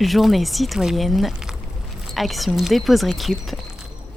Journée citoyenne, action dépose récup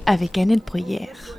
avec Annette Bruyère.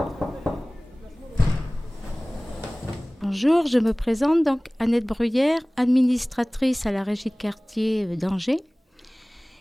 Bonjour, je me présente donc Annette Bruyère, administratrice à la régie de quartier d'Angers.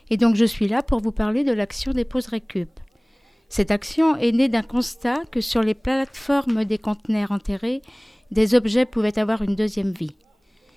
Et donc je suis là pour vous parler de l'action dépose récup. Cette action est née d'un constat que sur les plateformes des conteneurs enterrés, des objets pouvaient avoir une deuxième vie.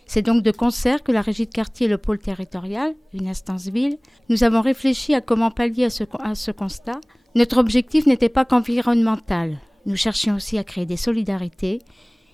C'est donc de concert que la régie de quartier et le pôle territorial, une instance ville, nous avons réfléchi à comment pallier à ce, constat. Notre objectif n'était pas qu'environnemental. Nous cherchions aussi à créer des solidarités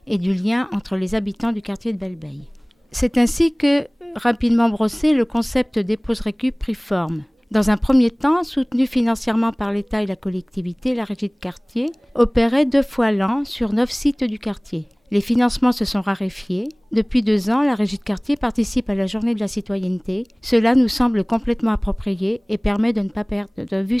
et du lien entre les habitants du quartier de Belleveille. C'est ainsi que, rapidement brossé, le concept dépose récup prit forme. Dans un premier temps, soutenu financièrement par l'État et la collectivité, la régie de quartier opérait deux fois l'an sur neuf sites du quartier. Les financements se sont raréfiés. Depuis deux ans, la régie de quartier participe à la journée de la citoyenneté. Cela nous semble complètement approprié et permet de ne pas perdre de vue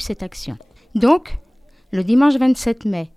cette action. Donc, le dimanche 27 mai,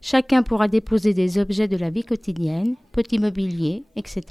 chacun pourra déposer des objets de la vie quotidienne, petit mobilier, etc.,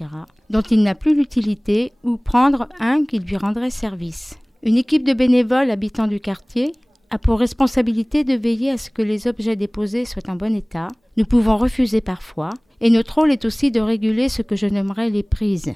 dont il n'a plus l'utilité ou prendre un qui lui rendrait service. Une équipe de bénévoles habitants du quartier a pour responsabilité de veiller à ce que les objets déposés soient en bon état. Nous pouvons refuser parfois, et notre rôle est aussi de réguler ce que je nommerais les prises.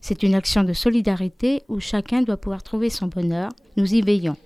C'est une action de solidarité où chacun doit pouvoir trouver son bonheur. Nous y veillons.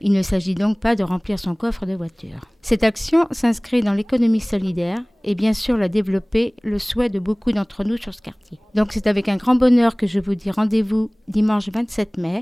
Il ne s'agit donc pas de remplir son coffre de voiture. Cette action s'inscrit dans l'économie solidaire et bien sûr la développer le souhait de beaucoup d'entre nous sur ce quartier. Donc c'est avec un grand bonheur que je vous dis rendez-vous dimanche 27 mai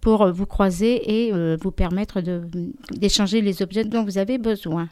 pour vous croiser et euh, vous permettre d'échanger les objets dont vous avez besoin.